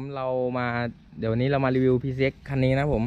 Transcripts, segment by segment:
ผมเรามาเดี๋ยวนี้เรามารีวิว PCX คันนี้นะผม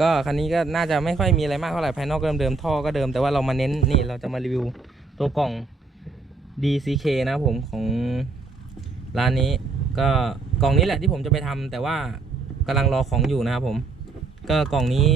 ก็คันนี้ก็น่าจะไม่ค่อยมีอะไรมากเท่าไหร่ภายนอกก็เดิมๆท่อก็เดิมแต่ว่าเรามาเน้นนี่เราจะมารีวิวตัวกล่อง DCK นะผมของร้านนี้ก็กล่องนี้แหละที่ผมจะไปทำแต่ว่ากำลังรอของอยู่นะครับผม ก็กล่องนี้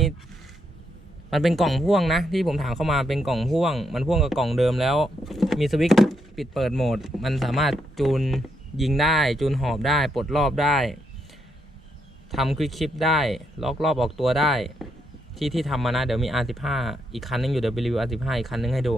มันเป็นกล่องพ่วงนะ ที่ผมถามเข้ามาเป็นกล่องพ่วง มันพ่วงกับกล่องเดิมแล้ว มีสวิตช์ปิดเปิดโหมด มันสามารถจูนยิงได้ จูนหอบได้ ปลดรอบได้ ทำคลิกชิปได้ ล็อกรอบออกตัวได้ ที่ที่ทำมานะ เดี๋ยวมี R15 อีกคันนึงอยู่เดี๋ยวไปรีวิว R15 อีกคันนึงให้ดู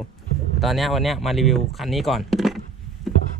ตอนนี้วันนี้มารีวิวคันนี้ก่อน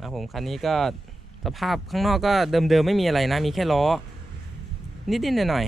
นะผมคันนี้ก็สภาพข้างนอกก็เดิมๆไม่มีอะไรนะ มีแค่ล้อ นิดๆหน่อย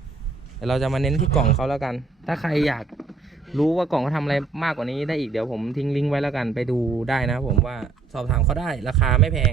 ๆเดี๋ยวเราจะมาเน้นที่กล่องเขาแล้วกัน ถ้าใครอยากรู้ว่ากล่องเขาทำอะไรมากกว่านี้ได้อีกเดี๋ยวผมทิ้งลิงก์ไว้แล้วกันไปดูได้นะครับผมว่าสอบถามเขาได้ราคาไม่แพง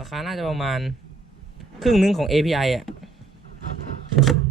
ราคาน่าจะประมาณครึ่งนึงของ API อะ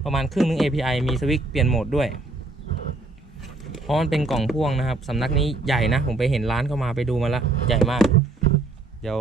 ประมาณครึ่งนึง API มีสวิตช์เปลี่ยนโหมดด้วย เพราะมันเป็นกล่องพ่วงนะครับสำนักนี้ใหญ่นะ ผมไปเห็นร้านเข้ามาไปดูมาแล้วใหญ่มาก เดี๋ยว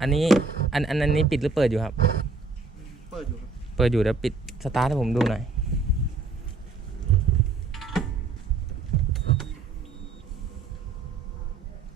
อันนี้อันอันอันนี้ปิดหรือเปิดอยู่ครับ เปิดอยู่ครับ เปิดอยู่เดี๋ยวปิดสตาร์ทให้ผมดูหน่อย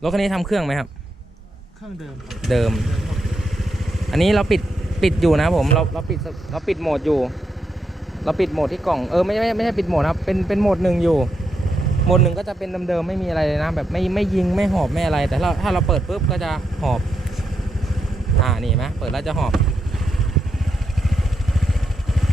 รถคันนี้ทำเครื่องไหมครับ เครื่องเดิมครับเดิมเดิมหมดเลยอันนี้เราปิด ปิดอยู่นะผมเราเราปิดเราปิดโหมดอยู่ เราปิดโหมดที่กล่องเออไม่ไม่ไม่ใช่ปิดโหมดครับเป็นเป็นโหมดหนึ่งอยู่โหมดหนึ่งก็จะเป็นเดิมๆไม่มีอะไรเลยนะแบบไม่ไม่ยิงไม่หอบไม่อะไร แต่ถ้าถ้าเราเปิดปุ๊บก็จะหอบ อ่านี่ไหมเปิดแล้วจะหอบ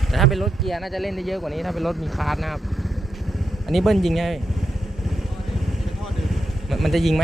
แต่ถ้าเป็นรถเกียร์น่าจะเล่นได้เยอะกว่านี้ถ้าเป็นรถมีคาร์ดนะครับ อันนี้เบิ้ลยิงไงมันจะยิงไหม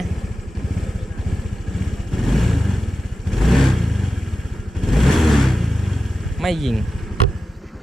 ไม่ยิง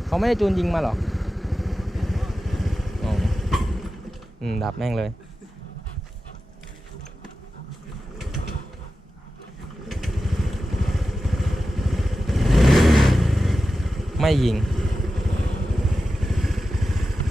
เขาไม่ได้จูนยิงมาหรออ๋ออืม ดับแม่งเลย ไม่ยิง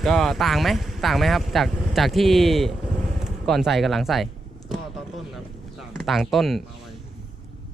ก็ต่างไหม ต่างไหมครับ จาก จากที่ก่อนใส่กับหลังใส่ ก็ตอนต้นนะต่างต่างต้นมาไว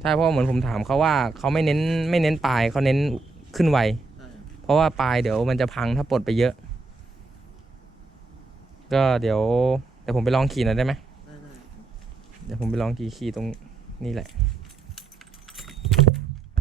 ใช่เพราะเหมือนผมถามเขาว่าเขาไม่เน้นไม่เน้นปลายเขาเน้น ขึ้นไวใช่ครับเพราะว่าปลายเดี๋ยวมันจะพังถ้าปลดไปเยอะ ก็เดี๋ยวเดี๋ยวผมไปลองขี่หน่อยได้ไหมได้ได้เดี๋ยวผมไปลองขี่ขี่ตรงนี่แหละ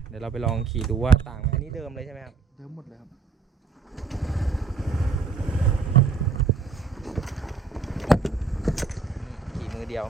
เดี๋ยวเราไปลองขี่ดูว่าต่างไหมอันนี้เดิมเลยใช่ไหมครับ เดิมหมดเลยครับ ขี่มือเดียว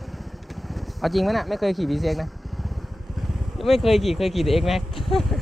เอาจริงไหมน่ะไม่เคยขี่ b ีเนะ ไม่เคยขี่เคยขี่แต่ X Max อันนี้เดี๋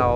เรา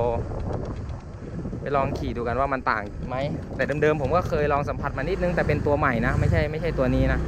ไปลองขี่ดูกันว่ามันต่างไหมแต่เดิมๆผมก็เคยลองสัมผัสมานิดนึงแต่เป็นตัวใหม่นะ ไม่ใช่ไม่ใช่ตัวนี้นะ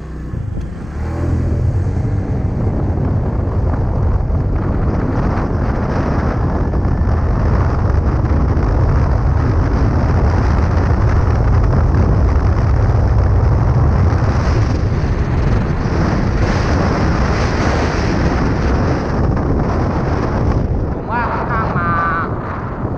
ผมว่าค่อนข้างมา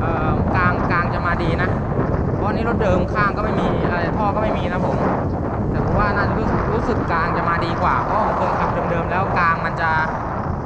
เอ่อกลางกลางจะมาดีนะ เพราะอันนี้รถเดิม ข้างก็ไม่มีอะไรท่อก็ไม่มีนะผม แต่ผมว่าน่าจะรู้สึกรู้สึกกลางจะมาดีกว่า เพราะผมเคยขับเดิมๆแล้วกลางมันจะ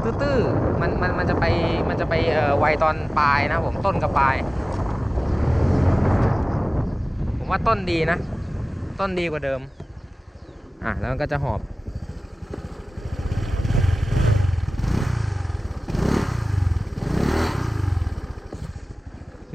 ตื้อๆมันมันมันจะไปมันจะไปเอ่อไวตอนปลายนะผมต้นกับปลาย ผมว่าต้นดีนะ ต้นดีกว่าเดิม อะแล้วมันก็จะหอบ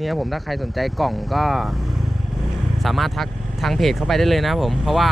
นี่ยผมถ้าใครสนใจกล่องก็ สามารถทักทางเพจเข้าไปได้เลยนะผมเพราะว่า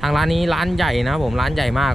ทางร้านนี้ร้านใหญ่นะผมร้านใหญ่มาก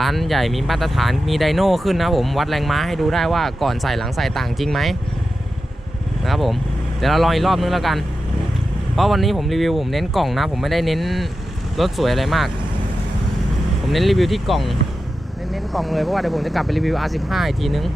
ร้านใหญ่มีมาตรฐานมีไดโน่ขึ้นนะผมวัดแรงม้าให้ดูได้ว่าก่อนใส่หลังใส่ต่างจริงไหมนะครับผมเดี๋ยวเราลองอีกรอบนึงแล้วกัน เพราะวันนี้ผมรีวิวผมเน้นกล่องนะ ผมไม่ได้เน้นรถสวยอะไรมาก ผมเน้นรีวิวที่กล่อง เน้นเน้นกล่องเลยเพราะว่าเดี๋ยวผมจะกลับไปรีวิว R15 อีกทีนึง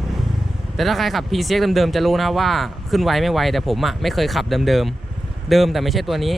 แต่ถ้าใครขับ PCX เดิมๆจะรู้นะว่าขึ้นไวไม่ไวแต่ผมอะ่ะไม่เคยขับเดิมๆ เดิมแต่ไม่ใช่ตัวนี้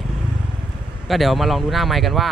ก็เดี๋ยวมาลองดูหน้าไมค์กันว่า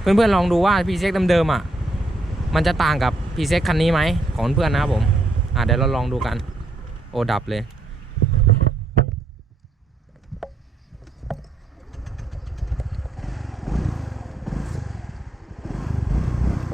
เพื่อนๆลองดูว่า PCX เดิมๆอะ มันจะต่างกับ PCX คันนี้ไหมของเพื่อนนะครับผมอะเดี๋ยวเราลองดูกัน โอดับเลย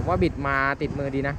ว่าบิดมาติดมือดีนะ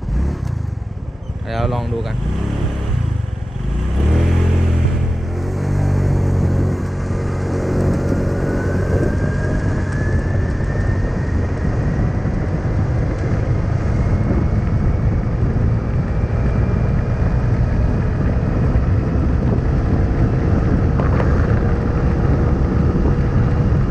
เดี๋ยวเราลองดูกัน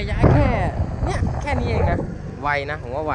ระยะแค่ เนี่ย แค่นี้เองนะ ไวนะ ผมว่าไว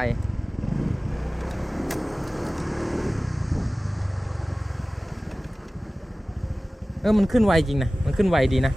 เออมันขึ้นไวจริงนะ มันขึ้นไวดีนะ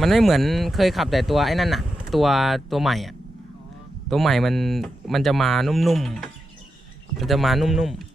มันไม่เหมือนเคยขับแต่ตัวไอ้นั่นอะตัวตัวใหม่อะตัวใหม่มันมันจะมานุ่มๆ มันจะมานุ่มๆ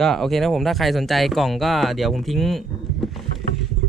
ก็โอเคนะผมถ้าใครสนใจกล่องก็เดี๋ยวผมทิ้ง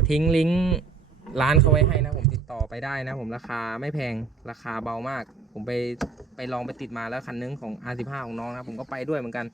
ทิ้งลิงก์ร้านเขาไว้ให้นะผมติดต่อไปได้นะผมราคาไม่แพงราคาเบามาก ผมไปไปลองไปติดมาแล้วคันนึงของ R15 ของน้องนะผมก็ไปด้วยเหมือนกัน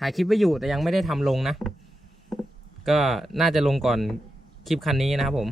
ถ่ายคลิปไว้อยู่แต่ยังไม่ได้ทำลงนะ ก็น่าจะลงก่อนคลิปคันนี้นะครับผม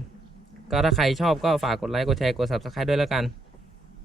ก็ถ้าใครชอบก็ฝากกดไลค์กดแชร์กด subscribe ด้วยแล้วกัน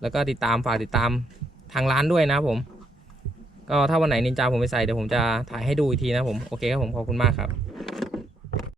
แล้วก็ติดตามฝากติดตามทางร้านด้วยนะครับผม ก็ถ้าวันไหนนินจาผมไปใส่เดี๋ยวผมจะถ่ายให้ดูอีกทีนะผมโอเคครับผมขอบคุณมากครับ